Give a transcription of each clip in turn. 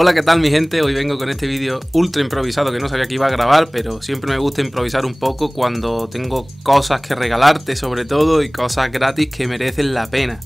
Hola, ¿qué tal mi gente? Hoy vengo con este vídeo ultra improvisado que no sabía que iba a grabar, pero siempre me gusta improvisar un poco cuando tengo cosas que regalarte sobre todo y cosas gratis que merecen la pena.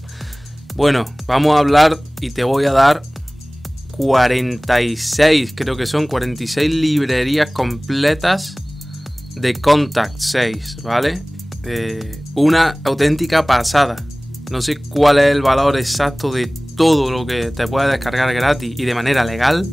Bueno, vamos a hablar y te voy a dar 46, creo que son 46 librerías completas de Contact 6, ¿vale? Eh, una auténtica pasada. No sé cuál es el valor exacto de todo lo que te puedes descargar gratis y de manera legal,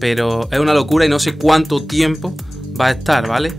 pero es una locura y no sé cuánto tiempo va a estar, ¿vale?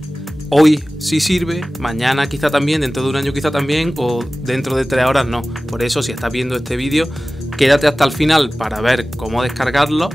Hoy sí sirve, mañana quizá también, dentro de un año quizá también, o dentro de tres horas no. Por eso, si estás viendo este vídeo, quédate hasta el final para ver cómo descargarlo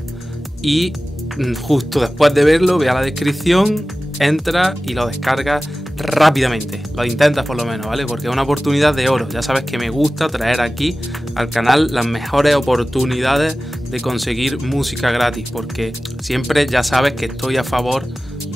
y mm, justo después de verlo, ve a la descripción, entra y lo descargas rápidamente. Lo intentas por lo menos, ¿vale? Porque es una oportunidad de oro. Ya sabes que me gusta traer aquí al canal las mejores oportunidades de conseguir música gratis. Porque siempre ya sabes que estoy a favor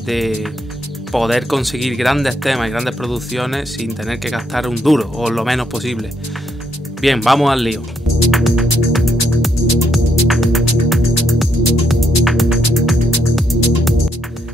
de poder conseguir grandes temas y grandes producciones sin tener que gastar un duro o lo menos posible. Bien, vamos al lío.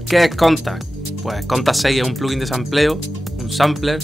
¿Qué es Contact? Pues Contact 6 es un plugin de sampleo, un sampler,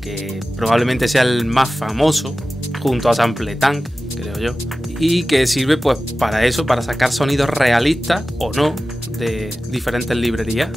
que probablemente sea el más famoso, junto a Sample Tank, creo yo, y que sirve pues para eso, para sacar sonidos realistas o no de diferentes librerías.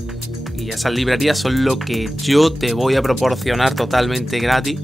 Y esas librerías son lo que yo te voy a proporcionar totalmente gratis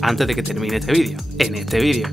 antes de que termine este vídeo. En este vídeo.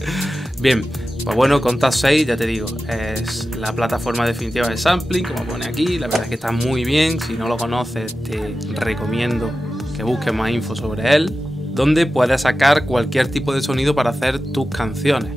Bien, pues bueno, Contact 6, ya te digo, es la plataforma definitiva de sampling, como pone aquí. La verdad es que está muy bien. Si no lo conoces, te recomiendo que busques más info sobre él. Donde puedes sacar cualquier tipo de sonido para hacer tus canciones.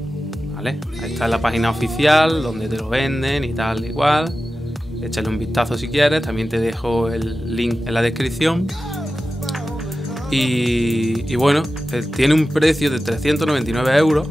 ¿Vale? Ahí está la página oficial, donde te lo venden y tal, igual. Échale un vistazo si quieres. También te dejo el link en la descripción. Y, y bueno, tiene un precio de 399 euros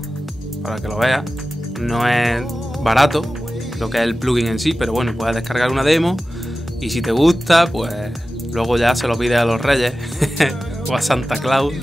para que lo veas no es barato lo que es el plugin en sí, pero bueno, puedes descargar una demo y si te gusta, pues luego ya se lo pides a los reyes o a Santa Claus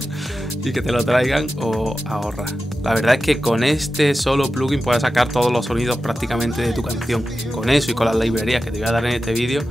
y que te lo traigan o ahorra. La verdad es que con este solo plugin puedes sacar todos los sonidos prácticamente de tu canción. Con eso y con las librerías que te voy a dar en este vídeo,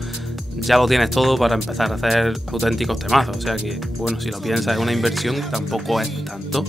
ya lo tienes todo para empezar a hacer auténticos temazos. O sea que, bueno, si lo piensas es una inversión, tampoco es tanto.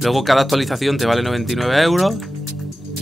Luego cada actualización te vale 99 euros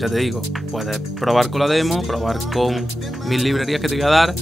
te digo, puedes probar con la demo, probar con mis librerías que te voy a dar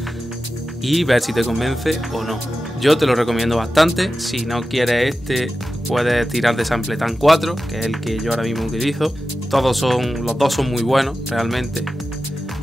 y ver si te convence o no. Yo te lo recomiendo bastante. Si no quieres este, puedes tirar de Sampletan 4, que es el que yo ahora mismo utilizo. Todos son, los dos son muy buenos, realmente.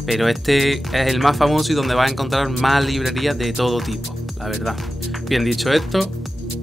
Pero este es el más famoso y donde vas a encontrar más librerías de todo tipo, la verdad. Bien dicho esto,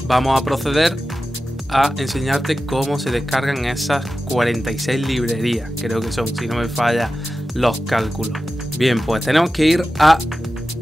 vamos a proceder a enseñarte cómo se descargan esas 46 librerías, creo que son, si no me falla los cálculos. Bien, pues tenemos que ir a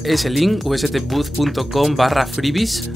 ese link, vstbooth.com barra freebies.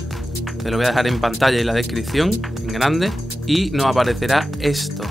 Te lo voy a dejar en pantalla y la descripción, en grande. Y nos aparecerá esto,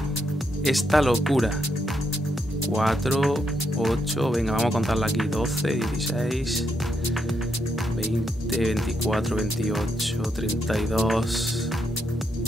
esta locura. 4, 8, venga, vamos a contarla aquí. 12, 16, 20, 24, 28, 32,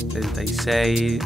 36,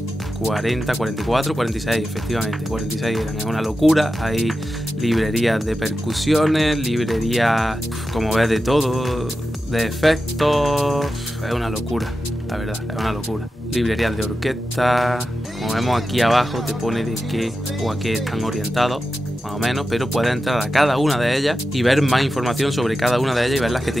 40, 44, 46, efectivamente, 46 eran, es una locura. Hay librerías de percusiones, librerías, como ves, de todo, de efectos, es una locura, la verdad, es una locura. Librerías de orquesta, como vemos aquí abajo te pone de qué o a qué están orientados más o menos, pero puedes entrar a cada una de ellas y ver más información sobre cada una de ellas y ver las que te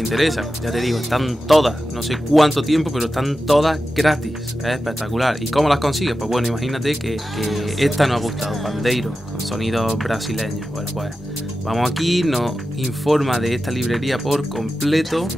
interesan. Ya te digo, están todas, no sé cuánto tiempo, pero están todas gratis. Es espectacular. ¿Y cómo las consigues? Pues bueno, imagínate que, esta nos ha gustado, Bandeiro, con sonidos brasileños. Bueno, pues vamos aquí, nos informa de esta librería por completo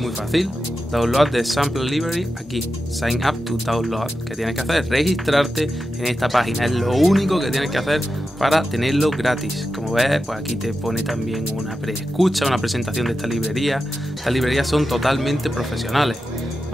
muy fácil download de Sample Library aquí, sign up to download. ¿Qué tienes que hacer? Registrarte en esta página. Es lo único que tienes que hacer para tenerlo gratis. Como ves, pues aquí te pone también una preescucha, una presentación de esta librería. Estas librerías son totalmente profesionales.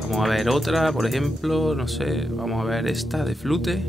Vamos a ver otra, por ejemplo, no sé, vamos a ver esta de flute,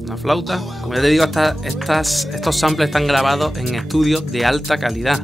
una flauta. Como ya te digo, estas, estos samples están grabados en estudios de alta calidad.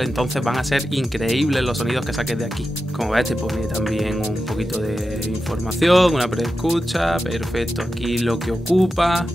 Entonces van a ser increíbles los sonidos que saques de aquí. Como ves, te pone también un poquito de información, una preescucha, perfecto. Aquí lo que ocupa,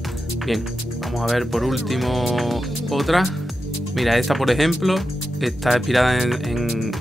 Bien, vamos a ver por último otra. Mira, esta por ejemplo está inspirada en,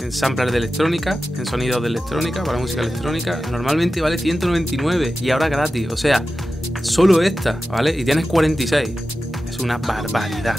en, sampler de electrónica, en sonidos de electrónica, para música electrónica. Normalmente vale 199 y ahora gratis. O sea, solo esta, ¿vale? Y tienes 46. Es una barbaridad.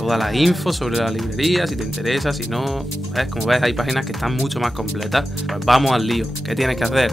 Toda la info sobre la librería, si te interesa, si no, ¿ves? Como ves, hay páginas que están mucho más completas. Pues vamos al lío. ¿Qué tienes que hacer?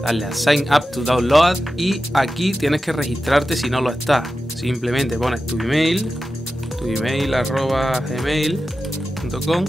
Darle a Sign Up to Download y aquí tienes que registrarte si no lo estás. Simplemente pones tu email, tu email arroba gmail.com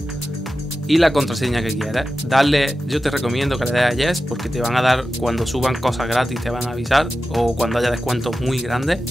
y la contraseña que quieras. Darle, yo te recomiendo que le des a Yes porque te van a dar cuando suban cosas gratis, te van a avisar o cuando haya descuentos muy grandes.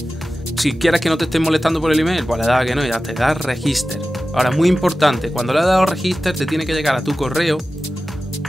Si quieres que no te estén molestando por el email, pues le das a que no ya te da register. Ahora, muy importante, cuando le has dado register, te tiene que llegar a tu correo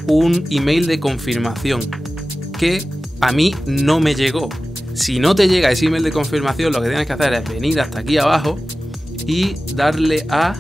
un email de confirmación que a mí no me llegó. Si no te llega ese email de confirmación, lo que tienes que hacer es venir hasta aquí abajo y darle a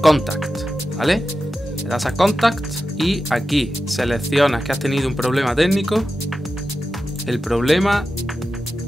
contact, ¿vale? Le das a contact y aquí seleccionas que has tenido un problema técnico. El problema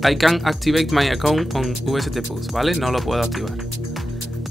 I can activate my account on VST Push, ¿vale? No lo puedo activar.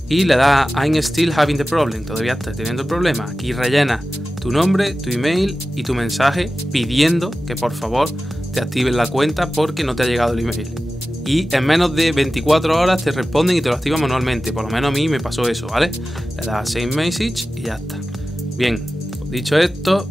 Y le das I'm still having the problem, todavía estás teniendo el problema. Aquí rellena tu nombre, tu email y tu mensaje pidiendo que por favor te actives la cuenta porque no te ha llegado el email y en menos de 24 horas te responden y te lo activan manualmente. Por lo menos a mí me pasó eso, ¿vale? Le das Save Message y ya está. Bien, dicho esto,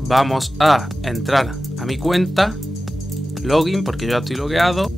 vamos a entrar a mi cuenta, login, porque yo ya estoy logueado.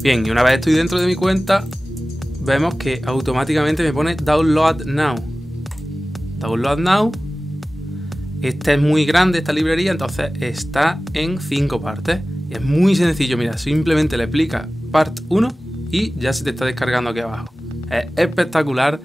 Bien, y una vez estoy dentro de mi cuenta, vemos que automáticamente me pone Download Now. Download Now. Esta es muy grande, esta librería, entonces está en 5 partes. Es muy sencillo, mira, simplemente le explica part 1 y ya se te está descargando aquí abajo. Es espectacular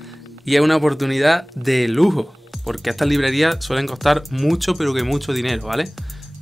y es una oportunidad de lujo, porque estas librerías suelen costar mucho, pero que mucho dinero, ¿vale?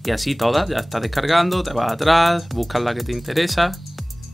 Y así todas, ya está descargando, te vas atrás, buscas la que te interesa,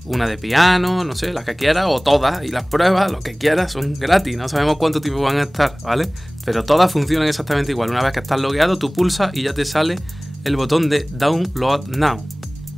una de piano, no sé, la que quieras, o todas, y las pruebas, lo que quieras, son gratis, no sabemos cuánto tiempo van a estar, ¿vale? Pero todas funcionan exactamente igual. Una vez que estás logueado, tú pulsas y ya te sale el botón de Download Now.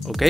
¿ok?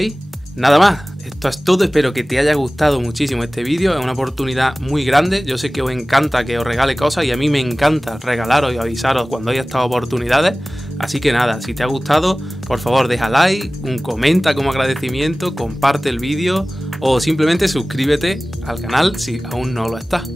Nada más, esto es todo, espero que te haya gustado muchísimo este vídeo, es una oportunidad muy grande, yo sé que os encanta que os regale cosas y a mí me encanta regalaros y avisaros cuando haya estas oportunidades, así que nada, si te ha gustado, por favor deja like, un comenta como agradecimiento, comparte el vídeo o simplemente suscríbete al canal si aún no lo estás.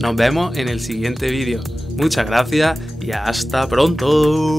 Nos vemos en el siguiente vídeo. Muchas gracias y hasta pronto.